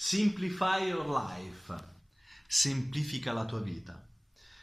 Simplify Your Life, semplifica la tua vita.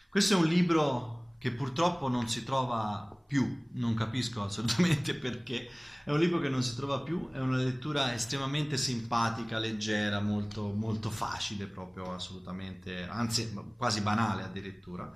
Questo è un libro che purtroppo non si trova più, non capisco assolutamente perché, è un libro che non si trova più, è una lettura estremamente simpatica, leggera, molto, molto facile proprio, assolutamente, anzi quasi banale addirittura,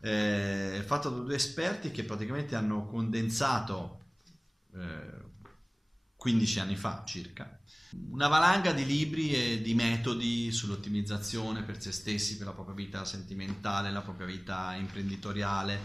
eh, fatto da due esperti che praticamente hanno condensato 15 anni fa circa, una valanga di libri e di metodi sull'ottimizzazione per se stessi, per la propria vita sentimentale, la propria vita imprenditoriale,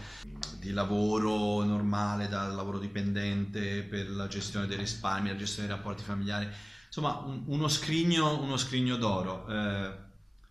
di lavoro normale, dal lavoro dipendente, per la gestione dei risparmi, la gestione dei rapporti familiari, insomma un, uno, scrigno, uno scrigno d'oro. Eh,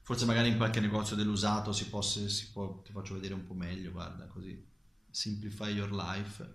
forse magari in qualche negozio dell'usato si, possa, si può, ti faccio vedere un po' meglio, guarda, così, Simplify Your Life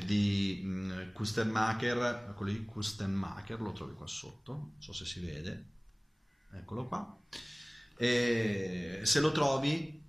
di mh, Kustenmacher, eccolo lì, Kustenmacher, lo trovi qua sotto, non so se si vede, eccolo qua. E se lo trovi,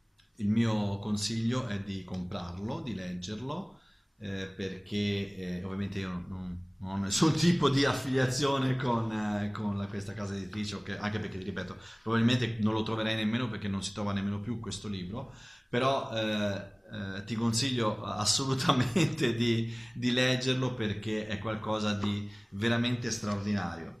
il mio consiglio è di comprarlo, di leggerlo, eh, perché eh, ovviamente io non, non, ho nessun tipo di affiliazione con, eh, con la, questa casa editrice, okay? anche perché, ti ripeto, probabilmente non lo troverai nemmeno perché non si trova nemmeno più questo libro, però eh, eh, ti consiglio assolutamente di, di, leggerlo perché è qualcosa di veramente straordinario.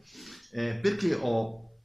Eh, perché ho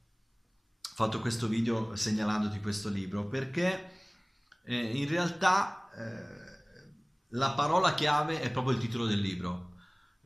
fatto questo video segnalandoti questo libro? Perché eh, in realtà eh, la parola chiave è proprio il titolo del libro.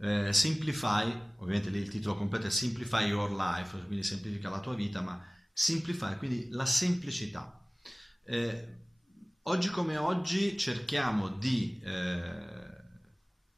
Eh, simplify, ovviamente lì il titolo completo è Simplify Your Life, quindi semplifica la tua vita, ma Simplify, quindi la semplicità. Eh, Oggi come oggi cerchiamo di, eh,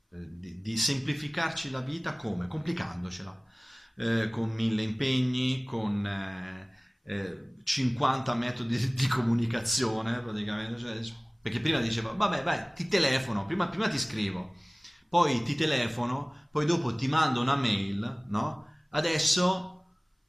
di, di semplificarci la vita come? Complicandocela, eh, con mille impegni, con eh, 50 eh, metodi di comunicazione praticamente, cioè, perché prima diceva vabbè vai ti telefono, prima, prima ti scrivo, poi ti telefono, poi dopo ti mando una mail, no? Adesso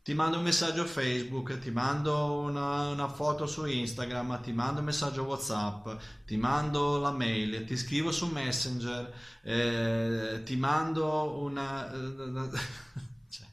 ti mando un messaggio Facebook, ti mando una, una, foto su Instagram, ti mando un messaggio Whatsapp, ti mando la mail, ti scrivo su Messenger, eh, ti mando una, cioè,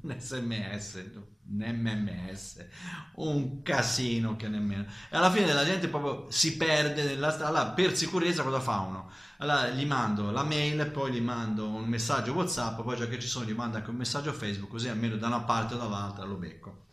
un sms, mms, un casino che nemmeno. E alla fine la gente proprio si perde nella strada, per sicurezza cosa fa uno? allora gli mando la mail, poi gli mando un messaggio WhatsApp, poi già che ci sono gli mando anche un messaggio Facebook, così almeno da una parte o dall'altra lo becco.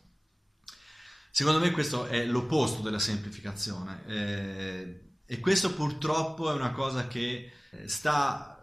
Secondo me questo è l'opposto della semplificazione eh, e questo purtroppo è una cosa che eh, sta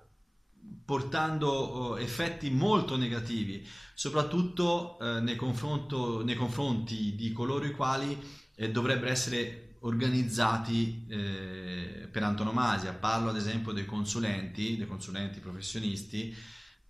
portando oh, effetti molto negativi, soprattutto eh, nei, nei, confronti di coloro i quali eh, dovrebbero essere organizzati eh, per antonomasia. Parlo ad esempio dei consulenti, dei consulenti professionisti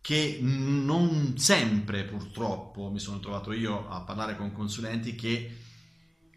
che non sempre purtroppo mi sono trovato io a parlare con consulenti che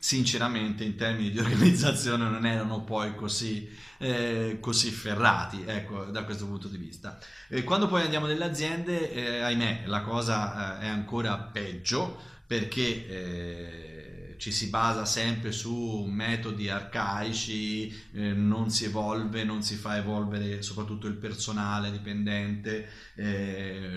sinceramente in termini di organizzazione non erano poi così, eh, così ferrati ecco, da questo punto di vista. E quando poi andiamo nelle aziende, eh, ahimè, la cosa eh, è ancora peggio perché eh, ci si basa sempre su metodi arcaici, eh, non si evolve, non si fa evolvere soprattutto il personale dipendente, eh,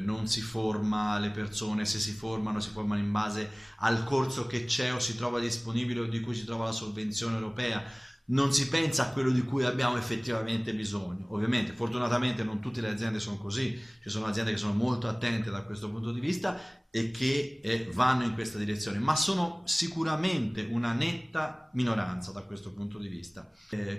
non si forma le persone, se si formano si formano in base al corso che c'è o si trova disponibile o di cui si trova la sovvenzione europea non si pensa a quello di cui abbiamo effettivamente bisogno. Ovviamente, fortunatamente non tutte le aziende sono così, ci sono aziende che sono molto attente da questo punto di vista e che eh, vanno in questa direzione, ma sono sicuramente una netta minoranza da questo punto di vista. Eh,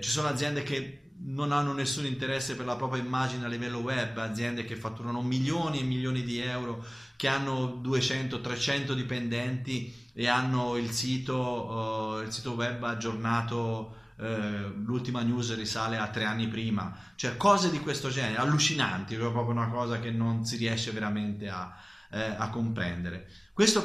ci sono aziende che non hanno nessun interesse per la propria immagine a livello web, aziende che fatturano milioni e milioni di euro, che hanno 200-300 dipendenti e hanno il sito, uh, il sito web aggiornato eh, l'ultima news risale a tre anni prima, cioè cose di questo genere, allucinanti, è proprio una cosa che non si riesce veramente a, eh, a comprendere. Questo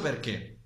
perché?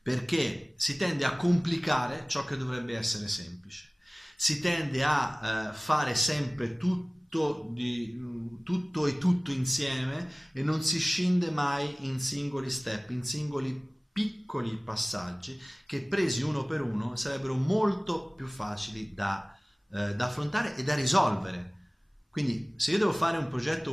Perché si tende a complicare ciò che dovrebbe essere semplice, si tende a eh, fare sempre tutto, di, tutto e tutto insieme e non si scende mai in singoli step, in singoli piccoli passaggi che presi uno per uno sarebbero molto più facili da, eh, da affrontare e da risolvere. Quindi se io devo fare un progetto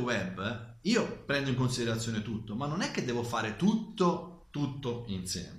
web, io prendo in considerazione tutto, ma non è che devo fare tutto tutto insieme.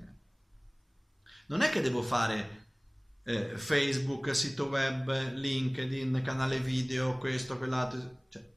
Non è che devo fare eh, Facebook, sito web, LinkedIn, canale video, questo, quell'altro. Cioè,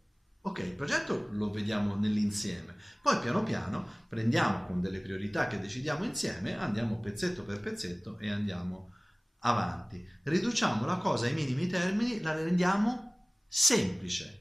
ok, il progetto lo vediamo nell'insieme. Poi piano piano prendiamo con delle priorità che decidiamo insieme, andiamo pezzetto per pezzetto e andiamo avanti. Riduciamo la cosa ai minimi termini, la rendiamo semplice.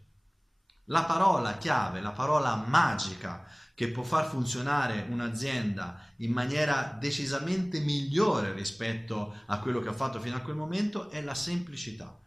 La parola chiave, la parola magica che può far funzionare un'azienda in maniera decisamente migliore rispetto a quello che ha fatto fino a quel momento è la semplicità.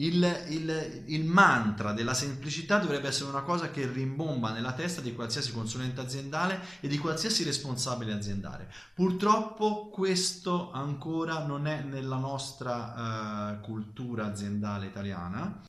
Il, il, il, mantra della semplicità dovrebbe essere una cosa che rimbomba nella testa di qualsiasi consulente aziendale e di qualsiasi responsabile aziendale. Purtroppo questo ancora non è nella nostra uh, cultura aziendale italiana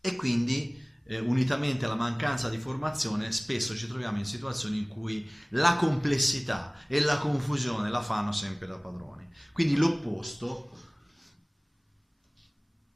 e quindi eh, unitamente alla mancanza di formazione, spesso ci troviamo in situazioni in cui la complessità e la confusione la fanno sempre da padroni. Quindi l'opposto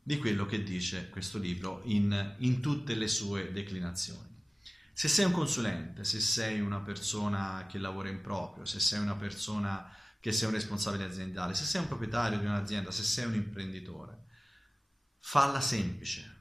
di quello che dice questo libro in, in tutte le sue declinazioni. Se sei un consulente, se sei una persona che lavora in proprio, se sei una persona che sei un responsabile aziendale, se sei un proprietario di un'azienda, se sei un imprenditore, falla semplice,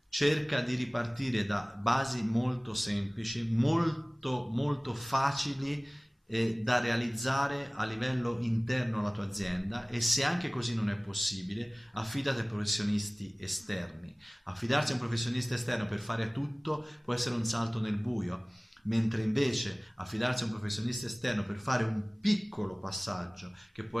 cerca di ripartire da basi molto semplici, molto, molto facili eh, da realizzare a livello interno alla tua azienda e se anche così non è possibile, affidati a professionisti esterni. Affidarsi a un professionista esterno per fare tutto può essere un salto nel buio, mentre invece affidarsi a un professionista esterno per fare un piccolo passaggio che può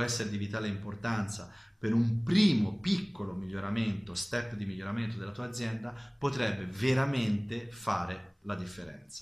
essere di vitale importanza per un primo piccolo miglioramento, step di miglioramento della tua azienda, potrebbe veramente fare la differenza.